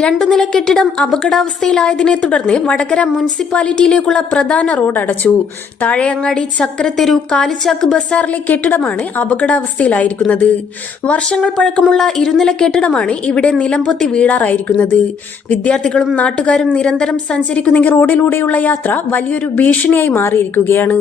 രണ്ടു നില കെട്ടിടം അപകടാവസ്ഥയിലായതിനെ തുടർന്ന് വടകര മുനിസിപ്പാലിറ്റിയിലേക്കുള്ള പ്രധാന റോഡ് അടച്ചു. താഴെയങ്ങാടി ചക്രത്തെരു കാലിച്ചാക്ക് ബസാറിലെ കെട്ടിടമാണ് അപകടാവസ്ഥയിലായിരിക്കുന്നത്. വർഷങ്ങൾ പഴക്കമുള്ള ഇരുനില കെട്ടിടമാണ് ഇവിടെ നിലംപൊത്തി വീഴാറായിരിക്കുന്നത്. വിദ്യാർത്ഥികളും നാട്ടുകാരും നിരന്തരം സഞ്ചരിക്കുന്ന റോഡിലൂടെയുള്ള യാത്ര വലിയൊരു ഭീഷണിയായി മാറിയിരിക്കുകയാണ്.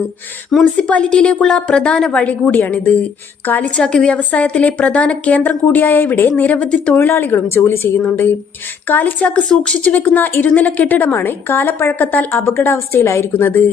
മുനിസിപ്പാലിറ്റിയിലേക്കുള്ള പ്രധാന വഴി കൂടിയാണിത് കാലിച്ചാക്ക് വ്യവസായത്തിലെ പ്രധാന കേന്ദ്രം കൂടിയായ ഇവിടെ നിരവധി തൊഴിലാളികളും ജോലി ചെയ്യുന്നുണ്ട്. കാലിച്ചാക്ക് സൂക്ഷിച്ചു വെക്കുന്ന ഇരുനില കെട്ടിടമാണ് കാലപ്പഴക്കത്താൽ അപകടാവസ്ഥയിലായിരിക്കുന്നത്.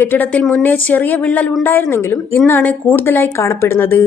കെട്ടിടത്തിൽ മുന്നേ ചെറിയ വിള്ളൽ ഉണ്ടായിരുന്നെങ്കിലും ഇന്നാണ് കൂടുതലായി കാണപ്പെടുന്നത്.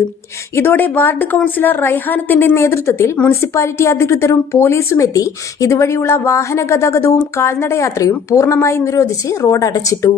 ഇതോടെ വാർഡ് കൗൺസിലർ റൈഹാനത്തിന്റെ നേതൃത്വത്തിൽ മുനിസിപ്പാലിറ്റി അധികൃതരും പോലീസും എത്തി ഇതുവഴിയുള്ള വാഹന ഗതാഗതവും കാൽനടയാത്രയും പൂർണമായി നിരോധിച്ച് റോഡ് അടച്ചിട്ടു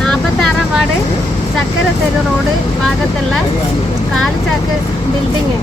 നാൽപ്പത്താറാം വാർഡ് ചക്കരത്തെരു റോഡ് ഭാഗത്തുള്ള കാൽച്ചാക്ക് ബിൽഡിങ്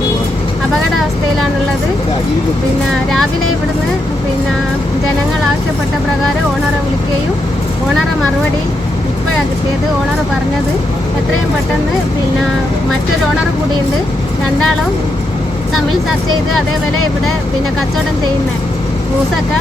അപകടാവസ്ഥയിലാണുള്ളത്. പിന്നെ രാവിലെ ഇവിടുന്ന് പിന്നെ ജനങ്ങൾ ആവശ്യപ്പെട്ട പ്രകാരം ഓണറെ വിളിക്കുകയും ഓണറെ മറുപടി ഇപ്പോഴാണ് കിട്ടിയത്. ഓണർ പറഞ്ഞത് എത്രയും പെട്ടെന്ന് പിന്നെ മറ്റൊരു ഓണർ കൂടിയുണ്ട്. രണ്ടാളും തമ്മിൽ ചർച്ച ചെയ്ത് അതേപോലെ ഇവിടെ പിന്നെ കച്ചവടം ചെയ്യുന്ന മൂസക്ക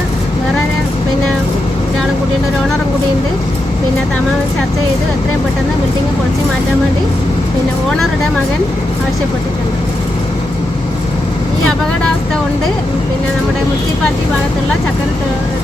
വേറെ പിന്നെ ഒരാളും കൂടിയുണ്ട് ഒരു ഓണറും കൂടിയുണ്ട്. പിന്നെ തമ്മിൽ ചർച്ച ചെയ്ത് എത്രയും പെട്ടെന്ന് ബിൽഡിംഗ് പൊളിച്ച് മാറ്റാൻ വേണ്ടി പിന്നെ ഓണറുടെ മകൻ ആവശ്യപ്പെട്ടിട്ടുണ്ട്. ഈ അപകടാവസ്ഥ കൊണ്ട് പിന്നെ നമ്മുടെ മുനിസിപ്പാലിറ്റി ഭാഗത്തുള്ള ചക്കര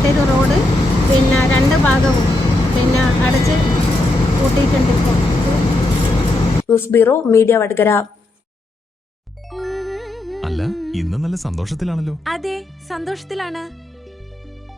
തെരു റോഡ് പിന്നെ രണ്ട് ഭാഗവും പിന്നെ അടച്ച് കൂട്ടിയിട്ടുണ്ട് ഇപ്പോൾ. News bureau media Vadakara. അല്ല ഇന്ന് നല്ല സന്തോഷത്തിലാണല്ലോ. അതെ സന്തോഷത്തിലാണ്.